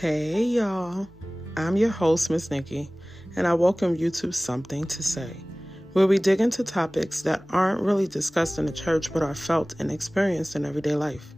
Hey, y'all. I'm your host, Miss Nikki, and I welcome you to Something to Say, where we dig into topics that aren't really discussed in the church but are felt and experienced in everyday life.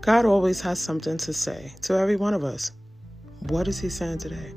God always has something to say to every one of us. What is He saying today?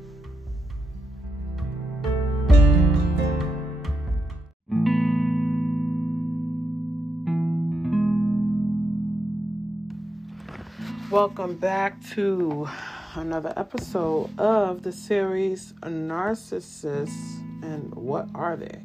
Welcome back to another episode of the series Narcissists and What Are They?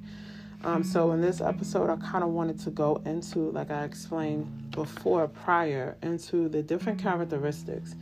Um, so, in this episode, I kind of wanted to go into, like I explained before, prior, into the different characteristics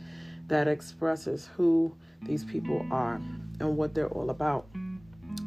that expresses who these people are and what they're all about.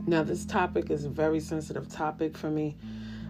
Now, this topic is a very sensitive topic for me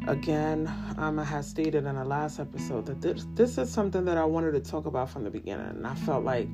again, um, I had stated in the last episode that this, this is something that I wanted to talk about from the beginning. And I felt like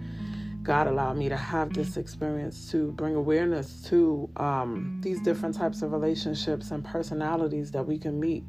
God allowed me to have this experience to bring awareness to um, these different types of relationships and personalities that we can meet.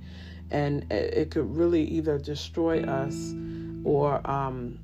And it, it could really either destroy us or, um,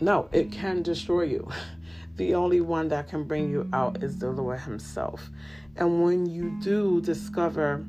no, it can destroy you. the only one that can bring you out is the Lord Himself. And when you do discover,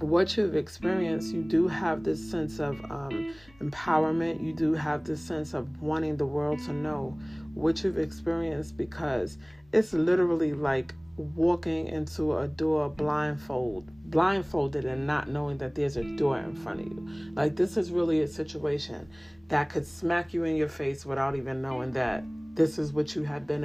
what you've experienced, you do have this sense of um, empowerment. You do have this sense of wanting the world to know what you've experienced because it's literally like walking into a door blindfold blindfolded and not knowing that there's a door in front of you like this is really a situation that could smack you in your face without even knowing that this is what you have been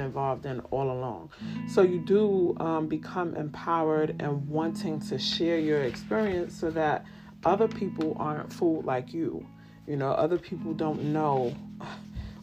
involved in all along. So you do um, become empowered and wanting to share your experience so that other people aren't fooled like you. You know, other people don't know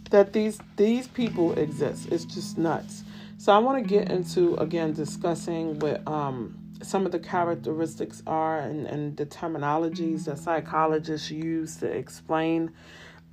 that these these people exist. It's just nuts. So I want to get into again discussing what um, some of the characteristics are and, and the terminologies that psychologists use to explain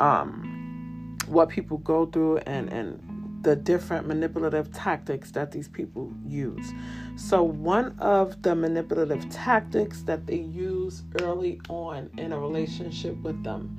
um, what people go through and, and the different manipulative tactics that these people use. So, one of the manipulative tactics that they use early on in a relationship with them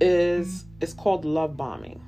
is it's called love bombing,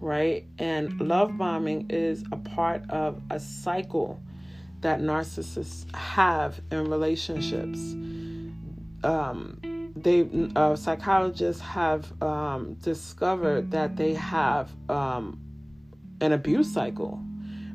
right? And love bombing is a part of a cycle that narcissists have in relationships. Um, they uh, psychologists have um, discovered that they have um, an abuse cycle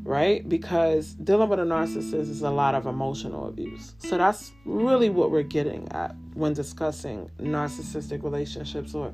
right? Because dealing with a narcissist is a lot of emotional abuse. So that's really what we're getting at when discussing narcissistic relationships or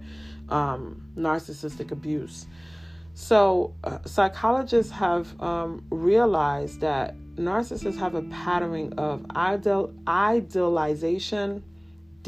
um, narcissistic abuse. So uh, psychologists have um, realized that narcissists have a pattern of ideal, idealization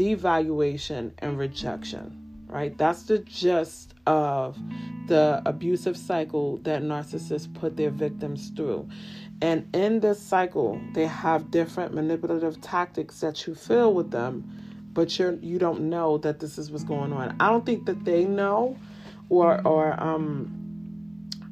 devaluation, and rejection, right? That's the gist of the abusive cycle that narcissists put their victims through. And in this cycle, they have different manipulative tactics that you feel with them, but you're you don't know that this is what's going on. I don't think that they know or or um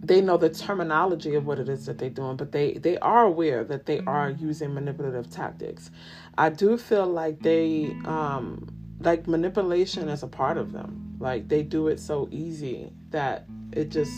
they know the terminology of what it is that they're doing, but they they are aware that they are using manipulative tactics. I do feel like they um like manipulation is a part of them. Like they do it so easy that it just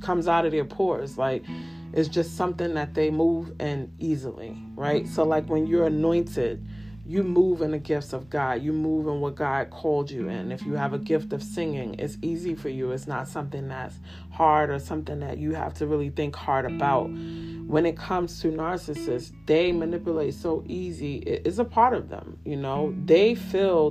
comes out of their pores. Like it's just something that they move in easily, right? So like when you're anointed, you move in the gifts of God. You move in what God called you in. If you have a gift of singing, it's easy for you. It's not something that's hard or something that you have to really think hard about. When it comes to narcissists, they manipulate so easy. It is a part of them, you know. They feel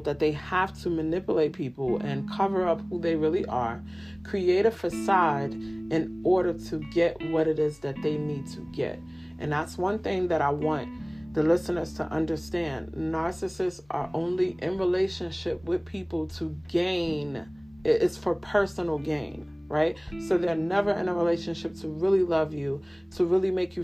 that they have to manipulate people and cover up who they really are, create a facade in order to get what it is that they need to get. And that's one thing that I want the listeners to understand narcissists are only in relationship with people to gain. It's for personal gain right? So they're never in a relationship to really love you to really make you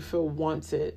feel wanted.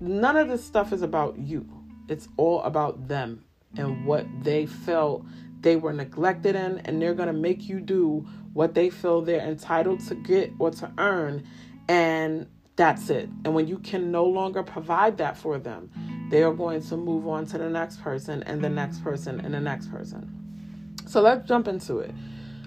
None of this stuff is about you. It's all about them and what they felt they were neglected in and they're going to make you do what they feel they're entitled to get or to earn. And that's it. And when you can no longer provide that for them, they are going to move on to the next person and the next person and the next person. So let's jump into it.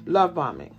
Love bombing.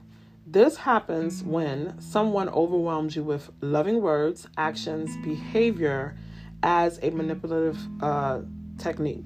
This happens when someone overwhelms you with loving words, actions, behavior as a manipulative uh, technique.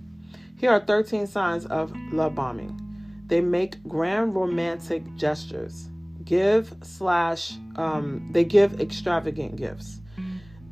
Here are 13 signs of love bombing. They make grand romantic gestures. Give slash um, they give extravagant gifts.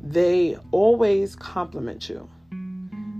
They always compliment you.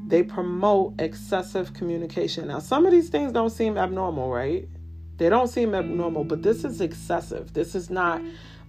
They promote excessive communication. Now, some of these things don't seem abnormal, right? They don't seem abnormal, but this is excessive. This is not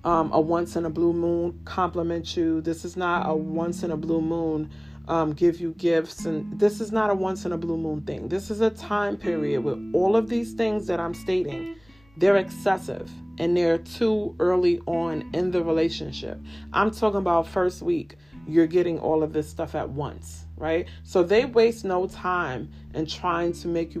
um, a once in a blue moon compliment you. This is not a once in a blue moon um, give you gifts. And this is not a once in a blue moon thing. This is a time period with all of these things that I'm stating, they're excessive and they're too early on in the relationship. I'm talking about first week, you're getting all of this stuff at once, right? So they waste no time in trying to make you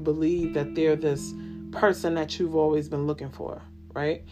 believe that they're this person that you've always been looking for, right?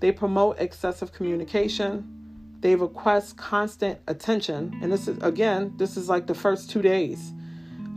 They promote excessive communication they request constant attention. And this is, again, this is like the first two days.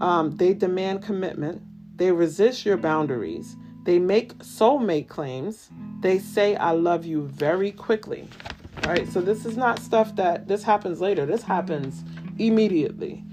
Um, they demand commitment. They resist your boundaries. They make soulmate claims. They say, I love you very quickly. Right? So this is not stuff that this happens later. This happens immediately.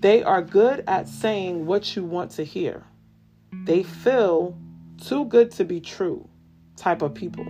They are good at saying what you want to hear. They feel too good to be true type of people.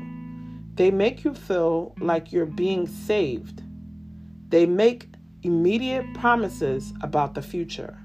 They make you feel like you're being saved. They make immediate promises about the future.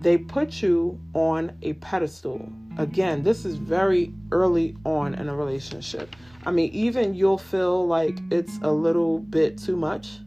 They put you on a pedestal. Again, this is very early on in a relationship. I mean, even you'll feel like it's a little bit too much,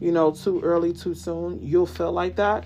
you know, too early, too soon. You'll feel like that.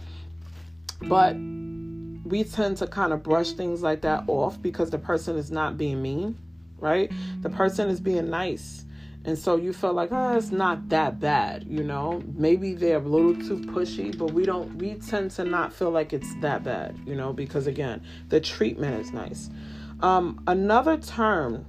But we tend to kind of brush things like that off because the person is not being mean right? The person is being nice. And so you feel like, oh, it's not that bad, you know? Maybe they're a little too pushy, but we don't, we tend to not feel like it's that bad, you know, because again, the treatment is nice. Um, another term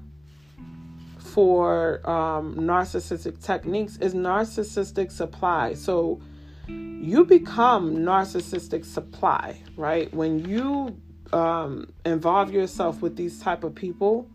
for um, narcissistic techniques is narcissistic supply. So you become narcissistic supply, right? When you um, involve yourself with these type of people,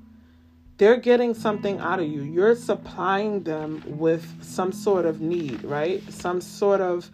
they're getting something out of you. You're supplying them with some sort of need, right? Some sort of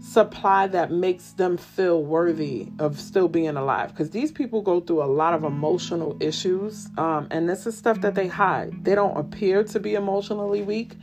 supply that makes them feel worthy of still being alive. Because these people go through a lot of emotional issues, um, and this is stuff that they hide. They don't appear to be emotionally weak.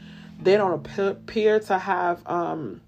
They don't appear to have um,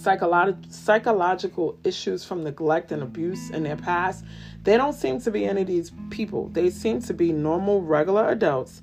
psycholo- psychological issues from neglect and abuse in their past. They don't seem to be any of these people. They seem to be normal, regular adults.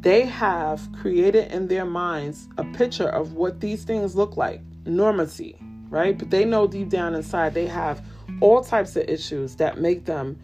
They have created in their minds a picture of what these things look like normacy, right? But they know deep down inside they have all types of issues that make them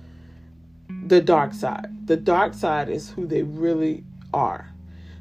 the dark side. The dark side is who they really are.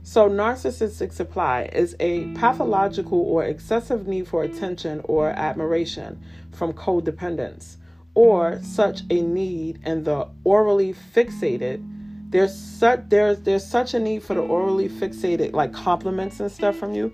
So, narcissistic supply is a pathological or excessive need for attention or admiration from codependence, or such a need and the orally fixated. There's such there's there's such a need for the orally fixated like compliments and stuff from you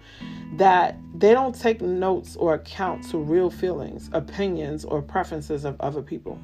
that they don't take notes or account to real feelings, opinions, or preferences of other people.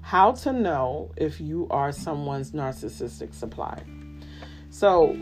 How to know if you are someone's narcissistic supply. So,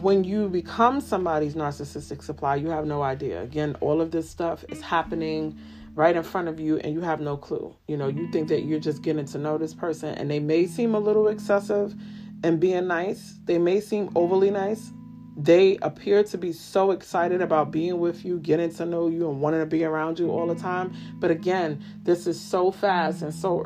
when you become somebody's narcissistic supply, you have no idea. Again, all of this stuff is happening right in front of you and you have no clue. You know, you think that you're just getting to know this person and they may seem a little excessive and being nice. They may seem overly nice. They appear to be so excited about being with you, getting to know you, and wanting to be around you all the time. But again, this is so fast and so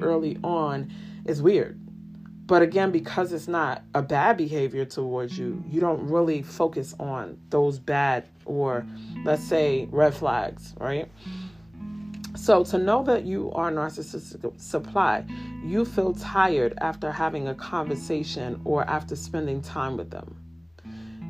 early on. It's weird but again, because it's not a bad behavior towards you, you don't really focus on those bad or, let's say, red flags, right? So, to know that you are narcissistic supply, you feel tired after having a conversation or after spending time with them.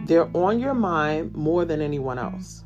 They're on your mind more than anyone else.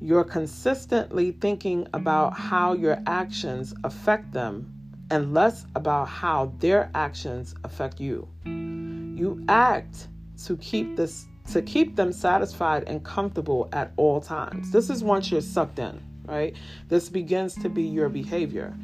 You're consistently thinking about how your actions affect them and less about how their actions affect you. You act to keep this to keep them satisfied and comfortable at all times. This is once you're sucked in, right? This begins to be your behavior.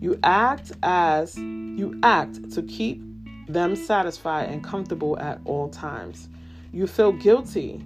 You act as you act to keep them satisfied and comfortable at all times. You feel guilty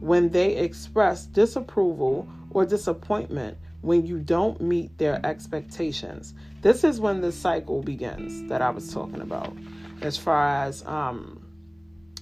when they express disapproval or disappointment when you don't meet their expectations. This is when the cycle begins that I was talking about, as far as, um,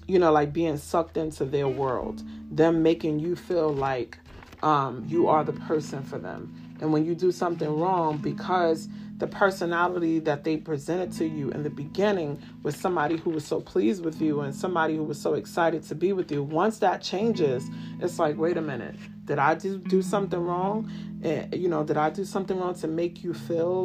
you know, like being sucked into their world, them making you feel like um, you are the person for them. And when you do something wrong, because the personality that they presented to you in the beginning was somebody who was so pleased with you and somebody who was so excited to be with you. Once that changes, it's like, wait a minute, did I do, do something wrong? And, you know, did I do something wrong to make you feel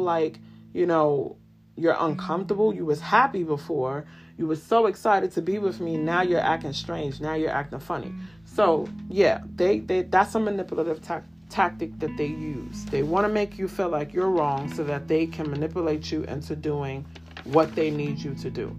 like, you know, you're uncomfortable? You was happy before. You was so excited to be with me. Now you're acting strange. Now you're acting funny. So yeah, they, they that's a manipulative tactic tactic that they use. They want to make you feel like you're wrong so that they can manipulate you into doing what they need you to do.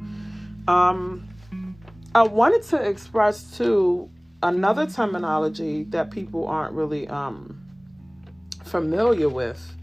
Um, I wanted to express too another terminology that people aren't really um, familiar with.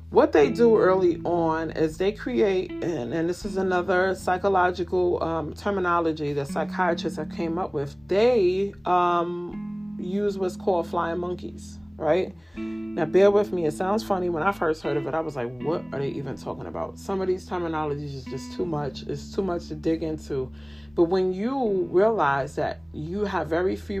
What they do early on is they create, and, and this is another psychological um, terminology that psychiatrists have came up with. They um, use what's called flying monkeys right? Now, bear with me. It sounds funny. When I first heard of it, I was like, what are they even talking about? Some of these terminologies is just too much. It's too much to dig into. But when you realize that you have very few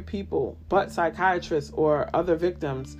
people, but psychiatrists or other victims,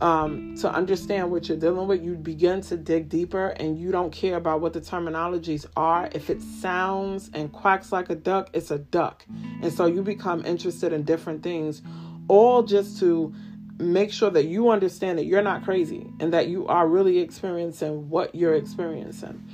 um, to understand what you're dealing with, you begin to dig deeper and you don't care about what the terminologies are. If it sounds and quacks like a duck, it's a duck. And so you become interested in different things, all just to make sure that you understand that you're not crazy and that you are really experiencing what you're experiencing.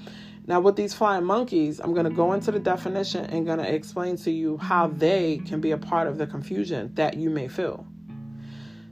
Now, with these flying monkeys, I'm going to go into the definition and going to explain to you how they can be a part of the confusion that you may feel.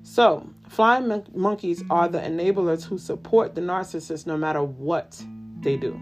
So, flying mon- monkeys are the enablers who support the narcissist no matter what they do.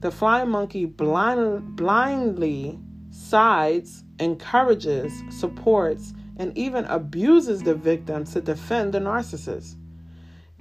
The flying monkey blind, blindly sides, encourages, supports, and even abuses the victim to defend the narcissist.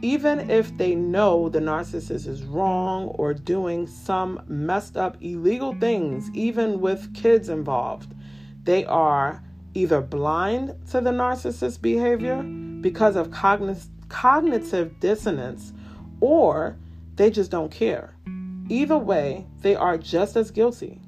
Even if they know the narcissist is wrong or doing some messed up illegal things, even with kids involved, they are either blind to the narcissist's behavior because of cogn- cognitive dissonance or they just don't care. Either way, they are just as guilty.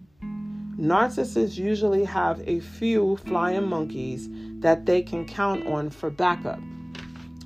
Narcissists usually have a few flying monkeys that they can count on for backup.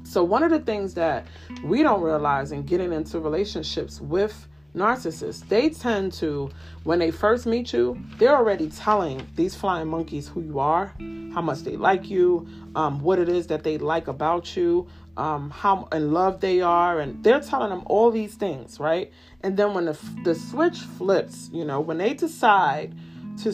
So, one of the things that we don't realize in getting into relationships with narcissists, they tend to, when they first meet you, they're already telling these flying monkeys who you are, how much they like you, um, what it is that they like about you, um, how in love they are, and they're telling them all these things, right? And then when the, the switch flips, you know, when they decide to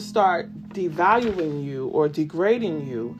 start devaluing you or degrading you,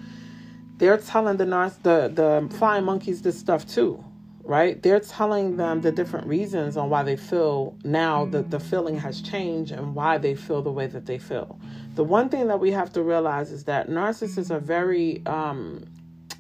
they're telling the the the flying monkeys this stuff too, right? They're telling them the different reasons on why they feel now that the feeling has changed and why they feel the way that they feel. The one thing that we have to realize is that narcissists are very um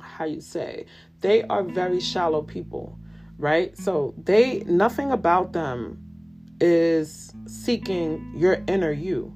how you say, they are very shallow people, right? So they nothing about them is seeking your inner you.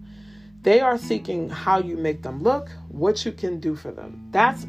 They are seeking how you make them look, what you can do for them. That's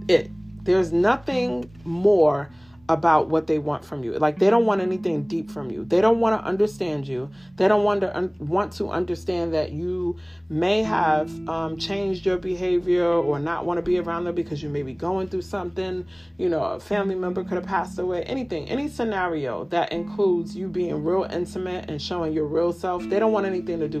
it. There's nothing more about what they want from you. Like they don't want anything deep from you. They don't want to understand you. They don't want to un- want to understand that you may have um, changed your behavior or not want to be around them because you may be going through something. You know, a family member could have passed away. Anything, any scenario that includes you being real intimate and showing your real self. They don't want anything to do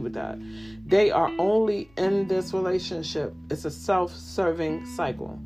with that. They are only in this relationship. It's a self-serving cycle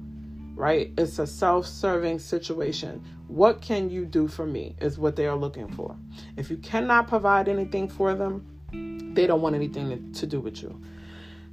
right? It's a self serving situation. What can you do for me is what they are looking for. If you cannot provide anything for them, they don't want anything to do with you.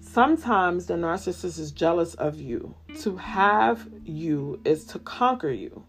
Sometimes the narcissist is jealous of you. To have you is to conquer you.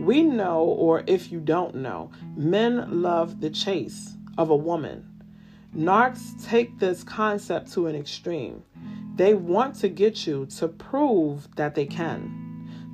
We know, or if you don't know, men love the chase of a woman. Narcs take this concept to an extreme. They want to get you to prove that they can.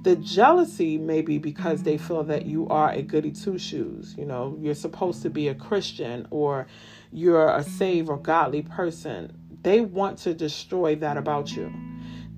The jealousy may be because they feel that you are a goody two shoes. You know, you're supposed to be a Christian or you're a saved or godly person. They want to destroy that about you.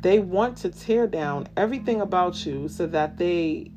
They want to tear down everything about you so that they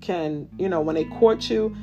can, you know, when they court you,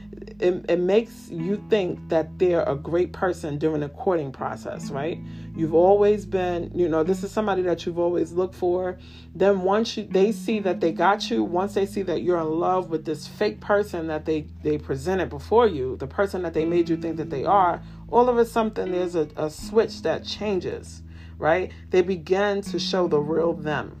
it, it makes you think that they're a great person during the courting process, right? You've always been, you know, this is somebody that you've always looked for. Then once you, they see that they got you, once they see that you're in love with this fake person that they they presented before you, the person that they made you think that they are, all of a sudden there's a, a switch that changes, right? They begin to show the real them.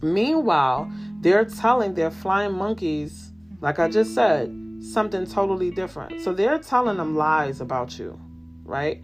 Meanwhile, they're telling their flying monkeys, like I just said, something totally different. So they're telling them lies about you, right?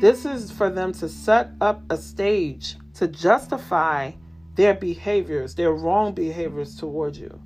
This is for them to set up a stage to justify their behaviors, their wrong behaviors towards you.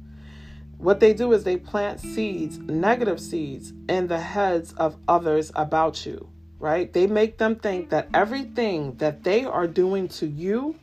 What they do is they plant seeds, negative seeds, in the heads of others about you, right? They make them think that everything that they are doing to you,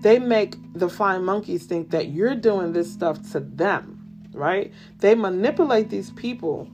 they make the flying monkeys think that you're doing this stuff to them right? They manipulate these people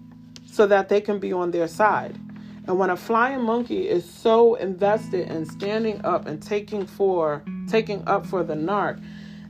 so that they can be on their side. And when a flying monkey is so invested in standing up and taking for taking up for the narc,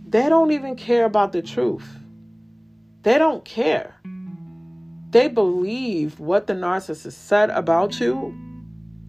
they don't even care about the truth. They don't care. They believe what the narcissist said about you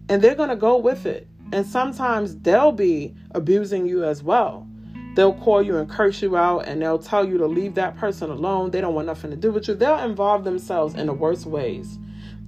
and they're going to go with it. And sometimes they'll be abusing you as well. They'll call you and curse you out and they'll tell you to leave that person alone. They don't want nothing to do with you. They'll involve themselves in the worst ways.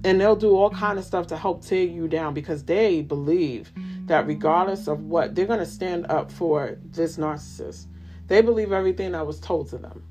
And they'll do all kind of stuff to help tear you down because they believe that regardless of what, they're going to stand up for this narcissist. They believe everything that was told to them.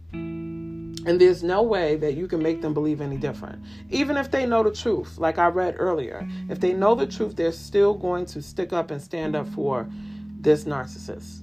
And there's no way that you can make them believe any different. Even if they know the truth, like I read earlier, if they know the truth, they're still going to stick up and stand up for this narcissist.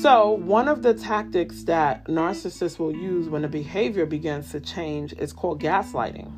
So, one of the tactics that narcissists will use when the behavior begins to change is called gaslighting.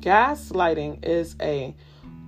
Gaslighting is a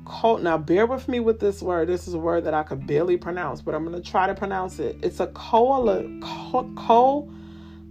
cult. Now, bear with me with this word. This is a word that I could barely pronounce, but I'm going to try to pronounce it. It's a colloquialism. Col-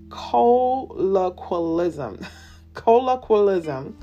colloquialism. colloquialism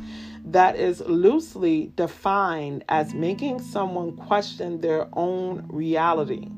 that is loosely defined as making someone question their own reality.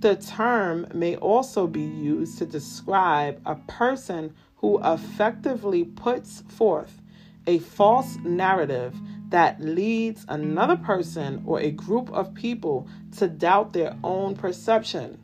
The term may also be used to describe a person who effectively puts forth a false narrative that leads another person or a group of people to doubt their own perception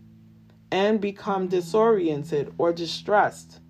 and become disoriented or distressed.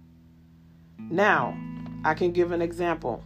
Now, I can give an example.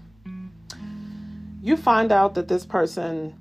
You find out that this person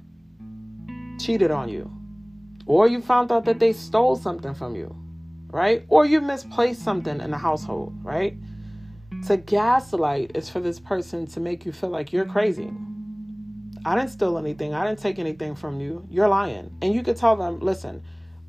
cheated on you or you found out that they stole something from you, right? Or you misplaced something in the household, right? To gaslight is for this person to make you feel like you're crazy. I didn't steal anything. I didn't take anything from you. You're lying. And you could tell them, listen,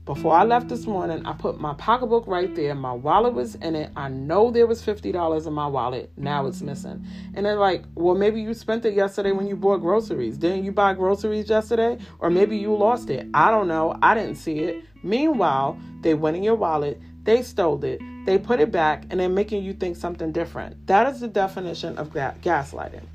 before I left this morning, I put my pocketbook right there. My wallet was in it. I know there was $50 in my wallet. Now it's missing. And they're like, well, maybe you spent it yesterday when you bought groceries. Didn't you buy groceries yesterday? Or maybe you lost it. I don't know. I didn't see it. Meanwhile, they went in your wallet, they stole it, they put it back, and they're making you think something different. That is the definition of gaslighting.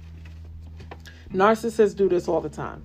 Narcissists do this all the time.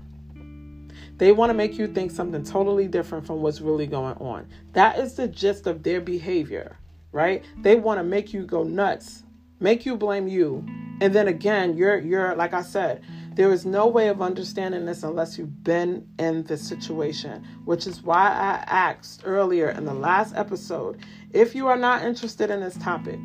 They want to make you think something totally different from what's really going on. That is the gist of their behavior, right? They want to make you go nuts, make you blame you. And then again, you're you're like I said, there is no way of understanding this unless you've been in the situation, which is why I asked earlier in the last episode, if you are not interested in this topic,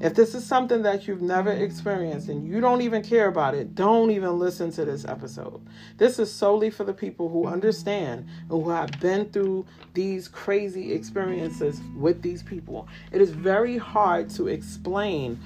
if this is something that you've never experienced and you don't even care about it, don't even listen to this episode. This is solely for the people who understand and who have been through these crazy experiences with these people. It is very hard to explain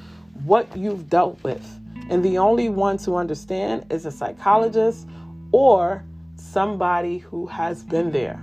what you've dealt with. And the only one to understand is a psychologist or somebody who has been there.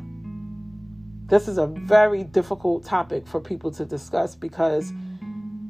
This is a very difficult topic for people to discuss because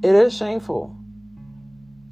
it is shameful.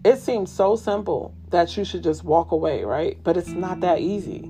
It seems so simple that you should just walk away, right? But it's not that easy.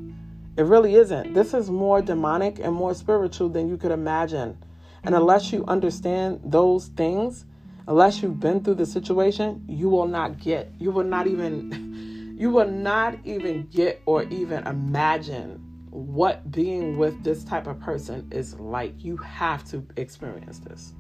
It really isn't. This is more demonic and more spiritual than you could imagine. And unless you understand those things, Unless you've been through the situation, you will not get, you will not even, you will not even get or even imagine what being with this type of person is like. You have to experience this.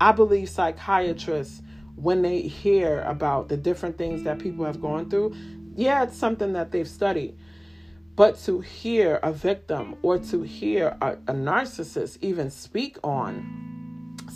I believe psychiatrists, when they hear about the different things that people have gone through, yeah, it's something that they've studied. But to hear a victim or to hear a, a narcissist even speak on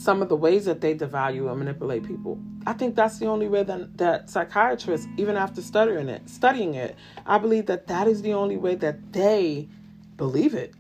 some of the ways that they devalue and manipulate people. I think that's the only way that, that psychiatrists, even after studying it, studying it, I believe that that is the only way that they believe it.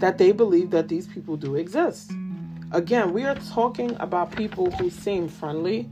That they believe that these people do exist. Again, we are talking about people who seem friendly,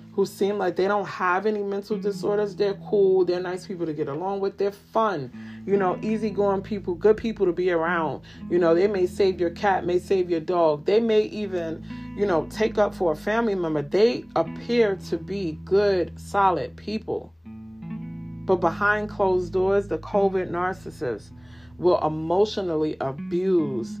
who seem like they don't have any mental disorders. They're cool. They're nice people to get along with. They're fun. You know, easygoing people, good people to be around. You know, they may save your cat, may save your dog. They may even you know, take up for a family member, they appear to be good, solid people. But behind closed doors, the covert narcissists will emotionally abuse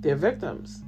their victims.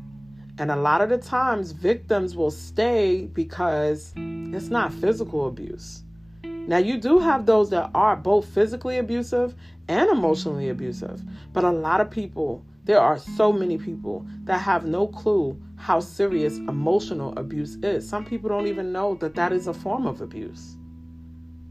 And a lot of the times, victims will stay because it's not physical abuse. Now, you do have those that are both physically abusive and emotionally abusive, but a lot of people there are so many people that have no clue how serious emotional abuse is. Some people don't even know that that is a form of abuse.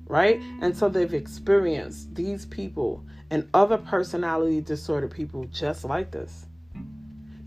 Right? And so they've experienced these people and other personality disorder people just like this.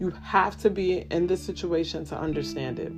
You have to be in this situation to understand it.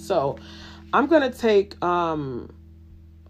So, I'm going to take um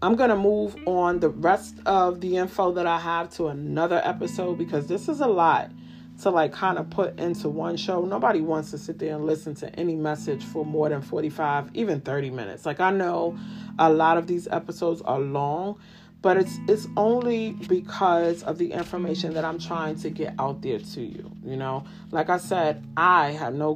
I'm going to move on the rest of the info that I have to another episode because this is a lot to like kind of put into one show. Nobody wants to sit there and listen to any message for more than 45, even 30 minutes. Like I know a lot of these episodes are long, but it's it's only because of the information that I'm trying to get out there to you, you know? Like I said, I had no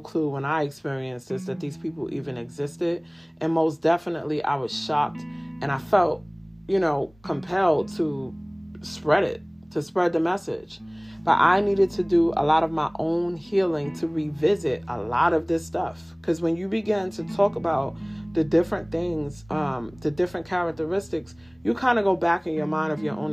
clue when I experienced this that these people even existed, and most definitely I was shocked and I felt, you know, compelled to spread it, to spread the message. But I needed to do a lot of my own healing to revisit a lot of this stuff. Because when you begin to talk about the different things, um, the different characteristics, you kind of go back in your mind of your own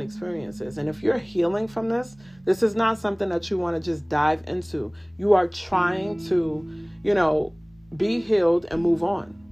experiences. And if you're healing from this, this is not something that you want to just dive into. You are trying to, you know, be healed and move on.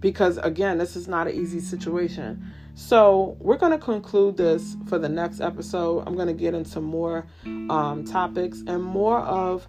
Because again, this is not an easy situation. So, we're going to conclude this for the next episode. I'm going to get into more um, topics and more of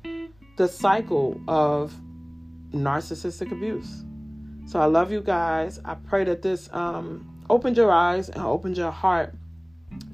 the cycle of narcissistic abuse. So, I love you guys. I pray that this um, opened your eyes and opened your heart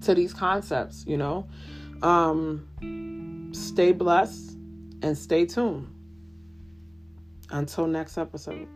to these concepts, you know. Um, stay blessed and stay tuned. Until next episode.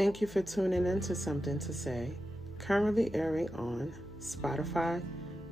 Thank you for tuning in to Something to Say, currently airing on Spotify,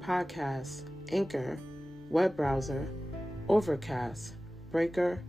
Podcast, Anchor, web browser, Overcast, Breaker,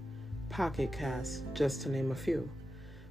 Pocket Cast, just to name a few.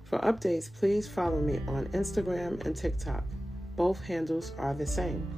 For updates, please follow me on Instagram and TikTok. Both handles are the same.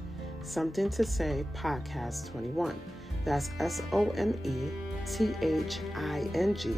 Something to Say Podcast 21. That's S O M E T H I N G,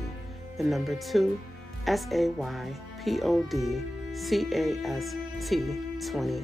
the number two, S A Y P O D C A S T 21.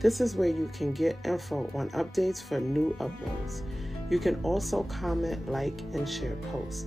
This is where you can get info on updates for new uploads. You can also comment, like, and share posts.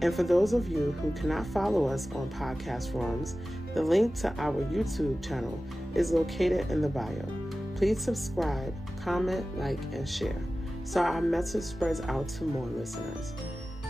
And for those of you who cannot follow us on podcast forums, the link to our YouTube channel is located in the bio. Please subscribe, comment, like, and share so our message spreads out to more listeners.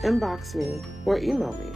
Inbox me or email me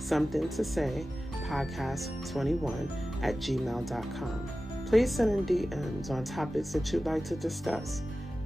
something to say podcast21 at gmail.com. Please send in DMs on topics that you'd like to discuss,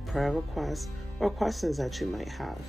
prayer requests, or questions that you might have.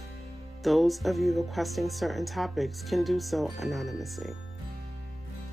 Those of you requesting certain topics can do so anonymously.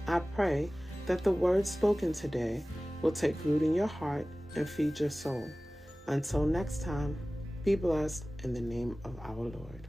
I pray that the words spoken today will take root in your heart and feed your soul. Until next time, be blessed in the name of our Lord.